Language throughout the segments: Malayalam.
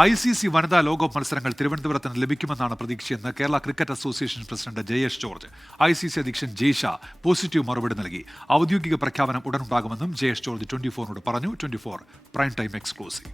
ഐ സി സി വനിതാ ലോകകപ്പ് മത്സരങ്ങൾ തിരുവനന്തപുരത്തിന് ലഭിക്കുമെന്നാണ് പ്രതീക്ഷയെന്ന് Kerala cricket association president Jayesh George. I C C അധ്യക്ഷൻ ജയ്ഷ പോസിറ്റീവ് മറുപടി നൽകി. ഔദ്യോഗിക പ്രഖ്യാപനം ഉടനുണ്ടാകുമെന്നും ജയേഷ് ജോർജ് ട്വന്റി ഫോറിനോട് പറഞ്ഞു. Twenty four prime time exclusive.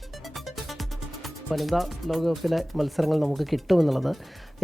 വനിതാ ലോകകപ്പിലെ മത്സരങ്ങൾ നമുക്ക് കിട്ടുമെന്നുള്ളത്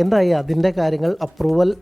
എന്തായി? അതിന്റെ കാര്യങ്ങൾ അപ്രൂവൽ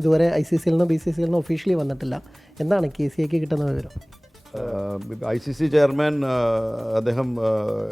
ഇതുവരെ ഐ സി സിയിൽ നിന്നും ബി സി സിയിൽ നിന്നും ഒഫീഷ്യലി വന്നിട്ടില്ല. എന്താണ് കെ സി എക്ക് കിട്ടുന്ന വിവരം? ഐ സി സി ചെയർമാൻ അദ്ദേഹം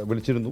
വിളിച്ചിരുന്നു.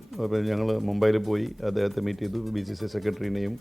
ഞങ്ങൾ മുംബൈയിൽ പോയി അദ്ദേഹത്തെ മീറ്റ് ചെയ്തു. ബി സി സി സെക്രട്ടറിനെയും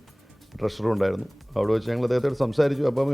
ട്രഷറും ഉണ്ടായിരുന്നു. അവിടെ വെച്ച് ഞങ്ങൾ അദ്ദേഹത്തോട് സംസാരിച്ചു. അപ്പം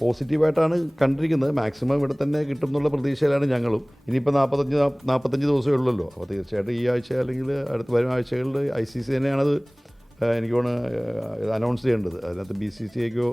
പോസിറ്റീവായിട്ടാണ് കണ്ടിരിക്കുന്നത്. മാക്സിമം ഇവിടെ തന്നെ കിട്ടും എന്നുള്ള പ്രതീക്ഷയിലാണ് ഞങ്ങളും. ഇനിയിപ്പോൾ നാൽപ്പത്തഞ്ച് നാൽപ്പത്തഞ്ച് ദിവസമേ ഉള്ളല്ലോ. അപ്പോൾ തീർച്ചയായിട്ടും ഈ ആഴ്ച അല്ലെങ്കിൽ അടുത്ത വരും ആഴ്ചകളിൽ ഐ സി സി തന്നെയാണത് എനിക്ക് തോന്നുന്നു അനൗൺസ് ചെയ്യേണ്ടത്. അതിനകത്ത് ബി സി സി ഐക്കോ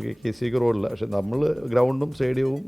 കെ സി കെ റോഡില്ല പക്ഷെ നമ്മൾ ഗ്രൗണ്ടും സ്റ്റേഡിയവും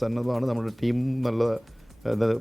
സന്നദ്ധമാണ്. നമ്മുടെ ടീം നല്ല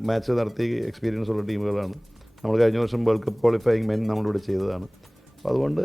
മാച്ച് നടത്തി എക്സ്പീരിയൻസ് ഉള്ള ടീമുകളാണ്. നമ്മൾ കഴിഞ്ഞ വർഷം വേൾഡ് കപ്പ് ക്വാളിഫയിങ് മെൻ നമ്മളിവിടെ ചെയ്തതാണ്. അപ്പോൾ അതുകൊണ്ട്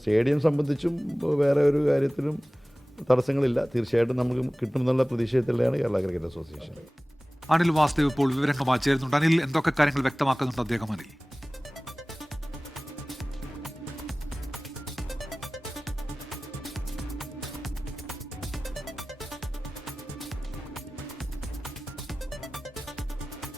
സ്റ്റേഡിയം സംബന്ധിച്ചും വേറെ ഒരു കാര്യത്തിലും തടസ്സങ്ങളില്ല. തീർച്ചയായിട്ടും നമുക്ക് കിട്ടുമെന്നുള്ള പ്രതീക്ഷയത്തിലാണ് കേരള ക്രിക്കറ്റ് അസോസിയേഷൻ അനിൽ വാസ്തവ് ഇപ്പോൾ വിവരങ്ങളുമായി ചേരുന്നുണ്ട്. അനിൽ എന്തൊക്കെ കാര്യങ്ങൾ വ്യക്തമാക്കുന്നുണ്ട് അദ്ദേഹം? അനിൽ.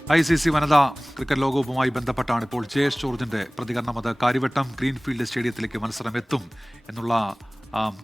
ഐ സി സി വനിതാ ക്രിക്കറ്റ് ലോകകപ്പുമായി ബന്ധപ്പെട്ടാണ് ഇപ്പോൾ ജയേഷ് ജോർജിന്റെ പ്രതികരണം. അത് കാര്യവട്ടം ഗ്രീൻഫീൽഡ് സ്റ്റേഡിയത്തിലേക്ക് മത്സരം എത്തും എന്നുള്ള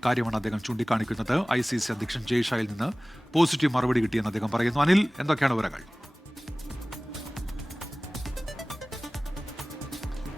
കാര്യമാണ് അദ്ദേഹം ചൂണ്ടിക്കാണിക്കുന്നത്. ഐ സി സി അധ്യക്ഷൻ ജയ്ഷായിൽ നിന്ന് പോസിറ്റീവ് മറുപടി കിട്ടിയെന്ന് അദ്ദേഹം പറയുന്നു. അനിൽ എന്തൊക്കെയാണ് വിവരങ്ങൾ?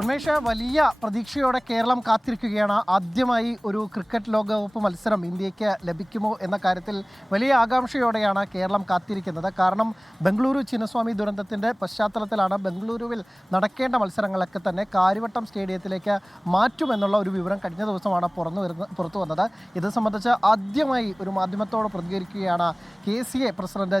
ഉന്മേഷ് വലിയ പ്രതീക്ഷയോടെ കേരളം കാത്തിരിക്കുകയാണ്. ആദ്യമായി ഒരു ക്രിക്കറ്റ് ലോകകപ്പ് മത്സരം ഇന്ത്യയ്ക്ക് ലഭിക്കുമോ എന്ന കാര്യത്തിൽ വലിയ ആകാംക്ഷയോടെയാണ് കേരളം കാത്തിരിക്കുന്നത്. കാരണം ബംഗളൂരു ചിന്നസ്വാമി ദുരന്തത്തിന്റെ പശ്ചാത്തലത്തിലാണ് ബംഗളൂരുവിൽ നടക്കേണ്ട മത്സരങ്ങളൊക്കെ തന്നെ കാര്യവട്ടം സ്റ്റേഡിയത്തിലേക്ക് മാറ്റുമെന്നുള്ള ഒരു വിവരം കഴിഞ്ഞ ദിവസമാണ് പുറന്നു വരുന്ന പുറത്തു വന്നത്. ഇത് സംബന്ധിച്ച് ആദ്യമായി ഒരു മാധ്യമത്തോട് പ്രതികരിക്കുകയാണ് K C A president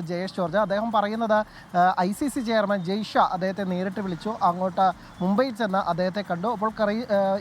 Jayesh George. അദ്ദേഹം പറയുന്നത് I C C chairman Jay Shah അദ്ദേഹത്തെ നേരിട്ട് വിളിച്ചു. അങ്ങോട്ട് മുംബൈയിൽ ചെന്ന് അദ്ദേഹത്തെ കണ്ടു. അപ്പോൾ കറി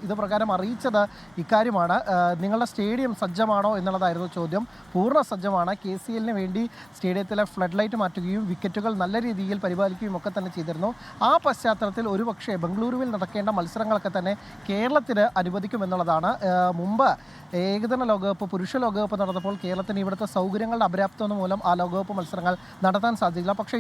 ഇത് പ്രകാരം അറിയിച്ചത് ഇക്കാര്യമാണ്. നിങ്ങളുടെ സ്റ്റേഡിയം സജ്ജമാണോ എന്നുള്ളതായിരുന്നു ചോദ്യം. പൂർണ സജ്ജമാണ്. കെ സി എല്ലിന് വേണ്ടി സ്റ്റേഡിയത്തിലെ ഫ്ലഡ് ലൈറ്റ് മാറ്റുകയും വിക്കറ്റുകൾ നല്ല രീതിയിൽ പരിപാലിക്കുകയും ഒക്കെ തന്നെ ചെയ്തിരുന്നു. ആ പശ്ചാത്തലത്തിൽ ഒരുപക്ഷെ ബംഗളൂരുവിൽ നടക്കേണ്ട മത്സരങ്ങളൊക്കെ തന്നെ കേരളത്തിന് അനുവദിക്കുമെന്നുള്ളതാണ്. മുമ്പ് ഏകദിന ലോകകപ്പ് പുരുഷ ലോകകപ്പ് നടന്നപ്പോൾ കേരളത്തിന് ഇവിടുത്തെ സൗകര്യങ്ങളുടെ അപര്യാപ്തത മൂലം ആ ലോകകപ്പ് മത്സരങ്ങൾ നടത്താൻ സാധിച്ചില്ല. പക്ഷേ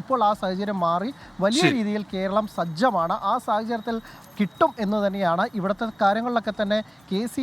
ഇപ്പോൾ ആ സാഹചര്യം മാറി. വലിയ രീതിയിൽ കേരളം സജ്ജമാണ്. ആ സാഹചര്യത്തിൽ കിട്ടും എന്ന് തന്നെയാണ് ഇവിടുത്തെ കാര്യങ്ങളിലൊക്കെ തന്നെ കെ സി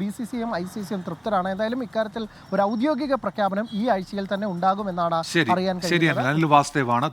ബി സി സിയും ഐ സി സിയും തൃപ്തരാണ്. എന്തായാലും ഇക്കാര്യത്തിൽ ഒരു ഔദ്യോഗിക പ്രഖ്യാപനം ഈ ആഴ്ചയിൽ തന്നെ ഉണ്ടാകുമെന്നാണ് അറിയാൻ കഴിയുന്നത്.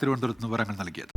തിരുവനന്തപുരത്ത് വിവരങ്ങൾ നൽകിയത്.